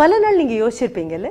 பல நாள் நீங்கள் யோசிச்சிருப்பீங்கல்ல?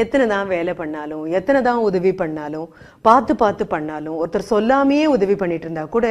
எத்தனை தான் வேலை பண்ணாலும் எத்தனை தான் உதவி பண்ணாலும் பார்த்து பார்த்து பண்ணாலும் ஒருத்தர் சொல்லாமையே உதவி பண்ணிட்டு இருந்தா கூட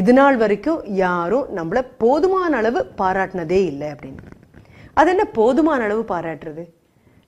இது நாள் வரைக்கும் யாரும் நம்மளை போதுமான அளவு பாராட்டினதே இல்லை அப்படின்னு. அது என்ன போதுமான அளவு பாராட்டுறது?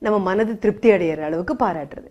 நம்ம மனது திருப்தி அடைகிற அளவுக்கு பாராட்டுறது.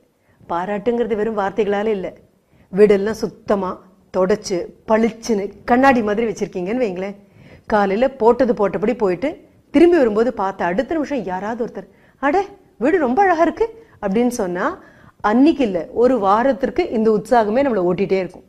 பாராட்டுங்கிறது வெறும் வார்த்தைகளால் இல்லை. வீடெல்லாம் சுத்தமாக தொடச்சி பளிச்சுன்னு கண்ணாடி மாதிரி வச்சுருக்கீங்கன்னு வைங்களேன். காலையில் போட்டது போட்டபடி போயிட்டு திரும்பி வரும்போது பார்த்த அடுத்த நிமிஷம் யாராவது ஒருத்தர் அட வீடு ரொம்ப அழகா இருக்கு அப்படின்னு சொன்னா அன்னைக்கு இல்லை ஒரு வாரத்திற்கு இந்த உற்சாகமே நம்மளை ஓட்டிகிட்டே இருக்கும்.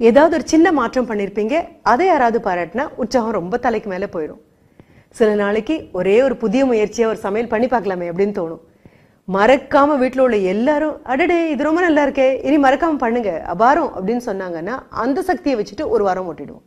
ஏதாவது ஒரு சின்ன மாற்றம் பண்ணியிருப்பீங்க அதை யாராவது பாராட்டினா உற்சாகம் ரொம்ப தலைக்கு மேலே போயிடும் சில நாளைக்கு ஒரே ஒரு புதிய முயற்சியாக ஒரு சமையல் பண்ணி பார்க்கலாமே அப்படின்னு தோணும். மறக்காம வீட்டில் உள்ள எல்லாரும் அடடே இது ரொம்ப நல்லா இருக்கே இனி மறக்காம பண்ணுங்க அபாரம் அப்படின்னு சொன்னாங்கன்னா அந்த சக்தியை வச்சுட்டு ஒரு வாரம் ஓட்டிடுவோம்.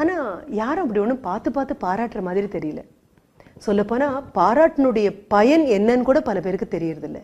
ஆனா யாரும் அப்படி ஒன்றும் பார்த்து பார்த்து பாராட்டுற மாதிரி தெரியல. சொல்லப்போனா பாராட்டினுடைய பயன் என்னன்னு கூட பல பேருக்கு தெரியறதில்ல.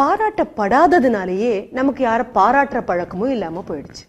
பாராட்டப்படாததுனாலேயே நமக்கு யாரை பாராட்டுற பழக்கமும் இல்லாமல் போயிடுச்சு.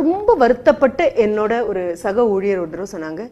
ரொம்ப வருத்தப்பட்ட என்னோட ஒரு சக ஊழியர் ஒருத்தரும் சொன்னாங்க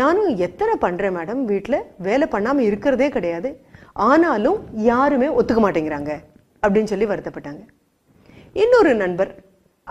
நானும் எத்தனை பண்றேன் மேடம் வீட்டில் வேலை பண்ணாமல் இருக்கிறதே கிடையாது. ஆனாலும் யாருமே ஒத்துக்க மாட்டேங்கிறாங்க அப்படின்னு சொல்லி வருத்தப்பட்டாங்க. இன்னொரு நண்பர்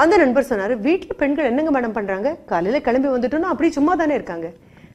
அந்த நண்பர் சொன்னார் வீட்டில் பெண்கள் என்னங்க மேடம் பண்றாங்க? காலையில கிளம்பி வந்துட்டோம்னா அப்படியே சும்மா தானே இருக்காங்க?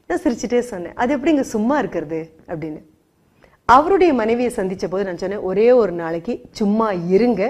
நான் சிரிச்சுட்டே சொன்னேன் அது எப்படி இங்கே சும்மா இருக்கிறது? அப்படின்னு. அவருடைய மனைவியை சந்திச்ச போது நான் சொன்னேன் ஒரே ஒரு நாளைக்கு சும்மா இருங்க.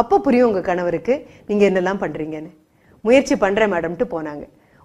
அப்போ புரியும் உங்க கணவருக்கு நீங்க என்னெல்லாம் பண்றீங்கன்னு. முயற்சி பண்றேன் மேடம்ட்டு போனாங்க.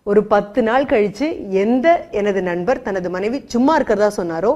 ஒரு பத்து நாள் கழிச்சு எந்த எனது நண்பர் தனது மனைவி சும்மா இருக்கிறதா சொன்னாரோ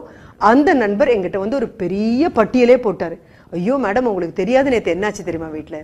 அந்த நண்பர் எங்கிட்ட வந்து ஒரு பெரிய பட்டியலே போட்டார். ஐயோ மேடம் உங்களுக்கு தெரியாது நேற்று என்னாச்சு தெரியுமா வீட்டில்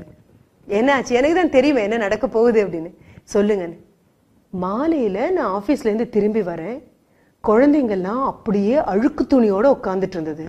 என்னாச்சு? எனக்கு தான் தெரியுமே என்ன நடக்க போகுது அப்படின்னு. சொல்லுங்கன்னு மாலையில் நான் ஆஃபீஸ்லேருந்து திரும்பி வரேன். குழந்தைங்கள்லாம் அப்படியே அழுக்கு துணியோடு உட்காந்துட்டு இருந்தது.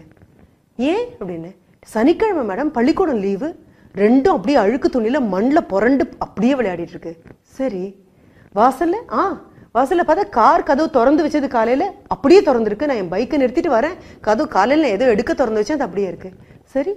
ஏன் அப்படின்னு? சனிக்கிழமை மேடம் பள்ளிக்கூடம் லீவு ரெண்டும் அப்படியே அழுக்கு துணியில் மண்ணில் புரண்டு அப்படியே விளையாடிட்டு இருக்கு. சரி. வாசல்ல? ஆ வாசல்ல பார்த்தா கார் கதவு திறந்து வச்சது காலையில். அப்படியே திறந்துருக்கு. நான் என் பைக்கை நிறுத்திட்டு வரேன். கதவு காலையில் ஏதோ எடுக்க திறந்து வச்சேன். அது அப்படியே இருக்கு. சரி.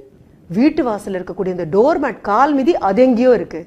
வீட்டு வாசலில் இருக்கக்கூடிய இந்த டோர் மேட் கால் மிதி அது எங்கேயோ இருக்கு.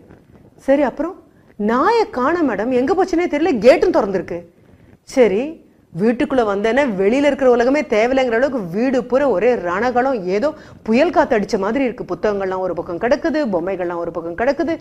சரி அப்புறம் நாயை காண மேடம் எங்க போச்சுன்னே தெரியல கேட்டும் திறந்துருக்கு. சரி வீட்டுக்குள்ள வந்தேன்னா வெளியில இருக்கிற உலகமே தேவையில்லைங்கிற அளவுக்கு வீடு பூரா ஒரே ரணகலம் ஏதோ புயல் காத்து அடிச்ச மாதிரி இருக்கு. புத்தகங்கள்லாம் ஒரு பக்கம் கிடக்குது பொம்மைகள்லாம் ஒரு பக்கம் கிடக்குது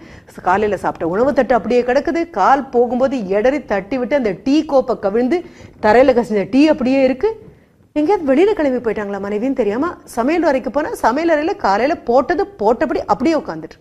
காலையில சாப்பிட்ட உணவு தட்டு அப்படியே கிடக்குது. கால் போகும்போது எடறி தட்டி விட்டு அந்த டீ கோப்பை கவிழ்ந்து தரையில கசிஞ்ச டீ அப்படியே இருக்கு. எங்கேயாவது வெளியில் கிளம்பி போயிட்டாங்களா மனைவின்னு தெரியாமல் சமையல் அறைக்கு போனால் சமையல் அறையில் காலையில் போட்டது போட்டபடி அப்படியே உட்காந்துட்டு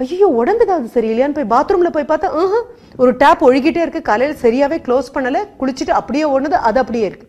ஐயோ உடம்பு ஏதாவது சரியில்லையான்னு போய் பாத்ரூமில் போய் பார்த்தா ஆஹ் ஒரு டேப் ஒழுகிட்டே இருக்குது காலையில் சரியாகவே க்ளோஸ் பண்ணலை. குளிச்சுட்டு அப்படியே ஓடுனது அது அப்படியே இருக்குது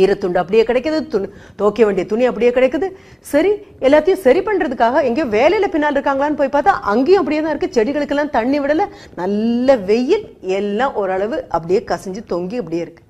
ஈரத்துண்டு அப்படியே கிடைக்குது துணி துவைக்க வேண்டிய துணி அப்படியே கிடைக்குது. சரி எல்லாத்தையும் சரி பண்ணுறதுக்காக எங்கேயோ வேலையில் பின்னால் இருக்காங்களான்னு போய் பார்த்தா அங்கேயும் அப்படியே தான் இருக்குது செடிகளுக்கெல்லாம் தண்ணி விடலை. நல்ல வெயில் எல்லாம் ஓரளவு அப்படியே கசிஞ்சு தொங்கி அப்படியே இருக்குது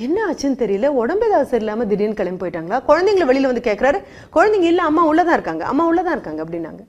என்ன ஆச்சுன்னு தெரியல. உடம்பு ஏதாவது சரியில்லாம திடீர்னு கிளம்பி போயிட்டாங்களா? குழந்தைங்களை வெளியில வந்து கேட்கறாரு குழந்தைங்க இல்லை அம்மா உள்ளதான் இருக்காங்க. அம்மா உள்ளதான் இருக்காங்க அப்படின்னாங்க.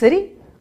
சரி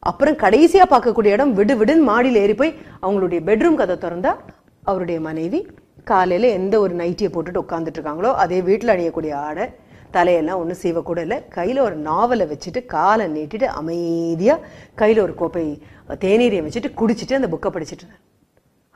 அப்புறம் கடைசியா பார்க்கக்கூடிய இடம் விடு விடுன்னு மாடியில் ஏறி போய் அவங்களுடைய பெட்ரூம் கதை திறந்தா அவருடைய மனைவி காலையில எந்த ஒரு நைட்டியை போட்டுட்டு உட்காந்துட்டு இருக்காங்களோ அதே வீட்டில் அணியக்கூடிய ஆடை தலையெல்லாம் ஒன்றும் சீவக்கூட இல்லை. கையில் ஒரு நாவலை வச்சுட்டு காலை நீட்டிட்டு அமைதியாக கையில் ஒரு கோப்பை தேநீரை வச்சுட்டு குடிச்சிட்டு அந்த புக்கை படிச்சிட்டு இருந்தேன்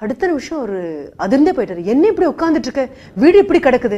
அடுத்த நிமிஷம் ஒரு அதிர்ந்தே போயிட்டார். என்ன இப்படி உட்காந்துட்டு இருக்க வீடு இப்படி கிடக்குது.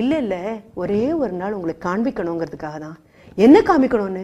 இல்லை இல்லை. ஒரே ஒரு நாள் உங்களுக்கு காண்பிக்கணுங்கிறதுக்காக தான். என்ன காமிக்கணும்னு?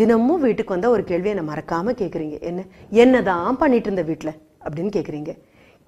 தினமும் வீட்டுக்கு வந்தால் ஒரு கேள்வியை என்னை மறக்காமல் கேட்குறீங்க என்ன? என்னதான் பண்ணிட்டு இருந்த வீட்டில் அப்படின்னு கேக்குறீங்க.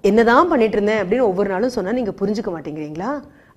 என்னதான் பண்ணிட்டு இருந்தேன் அப்படின்னு ஒவ்வொரு நாளும் சொன்னால் நீங்கள் புரிஞ்சுக்க மாட்டேங்கிறீங்களா?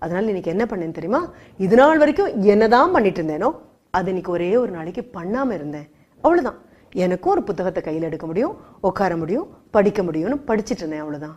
அதனால் இன்னைக்கு என்ன பண்ணேன்னு தெரியுமா? இது நாள் வரைக்கும் என்னதான் பண்ணிட்டு இருந்தேனோ அது இன்னைக்கு ஒரே ஒரு நாளைக்கு பண்ணாமல் இருந்தேன். அவ்வளோதான் எனக்கும் ஒரு புத்தகத்தை கையில் எடுக்க முடியும் உட்கார முடியும் படிக்க முடியும்னு படிச்சிட்டு இருந்தேன் அவ்வளோதான்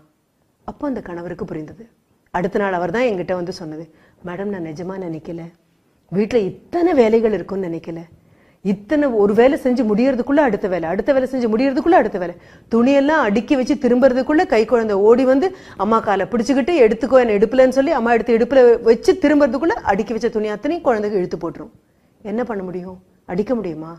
அப்போ அந்த கணவருக்கு புரிந்தது. அடுத்த நாள் அவர் தான் எங்கிட்ட வந்து சொன்னது மேடம் நான் நிஜமாக நினைக்கல. வீட்டில் இத்தனை வேலைகள் இருக்கும்னு நினைக்கல. இத்தனை ஒரு வேலை செஞ்சு முடியறதுக்குள்ளே அடுத்த வேலை அடுத்த வேலை செஞ்சு முடியறதுக்குள்ளே அடுத்த வேலை. துணியெல்லாம் அடுக்கி வச்சு திரும்புறதுக்குள்ளே கை குழந்தை ஓடி வந்து அம்மா காலை பிடிச்சிக்கிட்டு எடுத்துக்கோ என்ன இடுப்புலன்னு சொல்லி அம்மா எடுத்து எடுப்பில் வச்சு திரும்புறதுக்குள்ளே அடுக்கி வச்ச துணி அத்தனையும் குழந்தைக்கு இழுத்து போட்டுரும். என்ன பண்ண முடியும்? அடிக்க முடியுமா?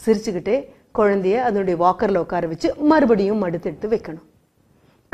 சிரிச்சுக்கிட்டே குழந்தைய அதனுடைய வாக்கரில் உட்கார வச்சு மறுபடியும் மடுத்து எடுத்து வைக்கணும்.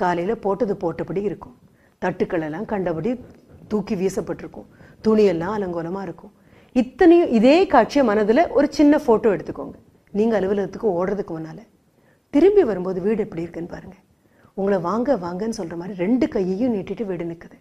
காலையில் போட்டது போட்டபடி இருக்கும். தட்டுக்கள் எல்லாம் கண்டபடி தூக்கி வீசப்பட்டிருக்கும். துணியெல்லாம் அலங்கோலமாக இருக்கும். இத்தனையும் இதே காட்சியை மனதில் ஒரு சின்ன ஃபோட்டோ எடுத்துக்கோங்க. நீங்கள் அலுவலகத்துக்கு ஓடுறதுக்கு முன்னால். திரும்பி வரும்போது வீடு எப்படி இருக்குன்னு பாருங்க. உங்களை வாங்க வாங்கன்னு சொல்கிற மாதிரி ரெண்டு கையையும் நீட்டிட்டு வீடு நிற்குது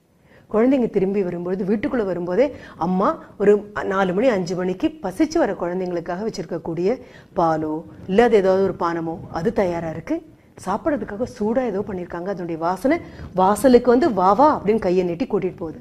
குழந்தைங்க திரும்பி வரும்பொழுது வீட்டுக்குள்ளே வரும்போதே அம்மா ஒரு நாலு மணி அஞ்சு மணிக்கு பசிச்சு வர குழந்தைங்களுக்காக வச்சுருக்கக்கூடிய பாலோ இல்லாத ஏதாவது ஒரு பானமோ அது தயாராக இருக்குது சாப்பிட்றதுக்காக சூடாக ஏதோ பண்ணியிருக்காங்க அதனுடைய வாசனை வாசலுக்கு வந்து வா வா அப்படின்னு கையை நீட்டி கூட்டிகிட்டு போகுது.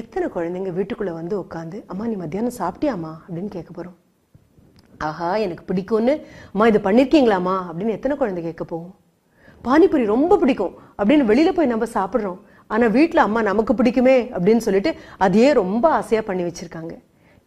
எத்தனை குழந்தைங்க வீட்டுக்குள்ளே வந்து உட்காந்து அம்மா நீ மத்தியானம் சாப்பிட்டியாம்மா? அப்படின்னு கேட்க போகிறோம் ஆஹா எனக்கு பிடிக்கும்னு அம்மா இது பண்ணியிருக்கீங்களாம்மா அப்படின்னு எத்தனை குழந்தை கேட்க போவோம் பானிபூரி ரொம்ப பிடிக்கும். அப்படின்னு வெளியில் போய் நம்ம சாப்பிட்றோம். ஆனால் வீட்டில் அம்மா நமக்கு பிடிக்குமே அப்படின்னு சொல்லிட்டு அதையே ரொம்ப ஆசையாக பண்ணி வச்சுருக்காங்க.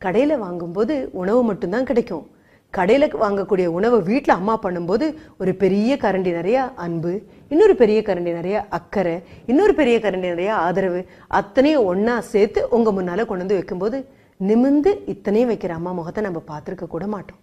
கடையில் வாங்கும்போது உணவு மட்டும்தான் கிடைக்கும். கடையில் வாங்கக்கூடிய உணவை வீட்டில் அம்மா பண்ணும்போது ஒரு பெரிய கரண்டி நிறையா அன்பு இன்னொரு பெரிய கரண்டி நிறையா அக்கறை இன்னொரு பெரிய கரண்டி நிறையா ஆதரவு அத்தனையும் ஒன்றா சேர்த்து உங்கள் முன்னால் கொண்டு வந்து வைக்கும்போது நிமிந்து இத்தனையும் வைக்கிற அம்மா முகத்தை நம்ம பார்த்துருக்க கூட மாட்டோம்.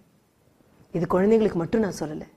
இது குழந்தைங்களுக்கு மட்டும் நான் சொல்லலை.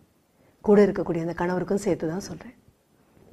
கூட இருக்கக்கூடிய அந்த கணவருக்கும் சேர்த்து தான் சொல்கிறேன்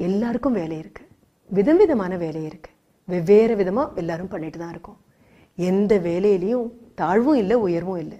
எல்லாருக்கும் வேலை இருக்குது விதம் விதமான வேலை இருக்கு. வெவ்வேறு விதமாக எல்லாரும் பண்ணிட்டு தான் இருக்கோம். எந்த வேலையிலையும் தாழ்வும் இல்லை உயர்வும் இல்லை.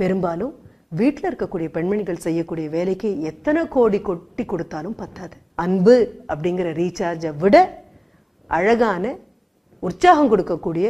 பெரும்பாலும் வீட்டில் இருக்கக்கூடிய பெண்மணிகள் செய்யக்கூடிய வேலைக்கு எத்தனை கோடி கொட்டி கொடுத்தாலும் பத்தாது. அன்பு அப்படிங்கிற ரீசார்ஜை விட அழகான உற்சாகம் கொடுக்கக்கூடிய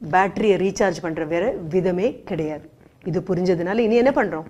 பேட்டரியை ரீசார்ஜ் பண்ணுற வேற விதமே கிடையாது. இது புரிஞ்சதுனால இனி என்ன பண்ணுறோம்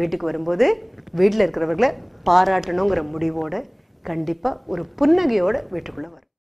வீட்டுக்கு வரும்போது வீட்டில் இருக்கிறவர்களை பாராட்டணுங்கிற முடிவோட கண்டிப்பாக ஒரு புன்னகையோட வீட்டுக்குள்ளே வரும்.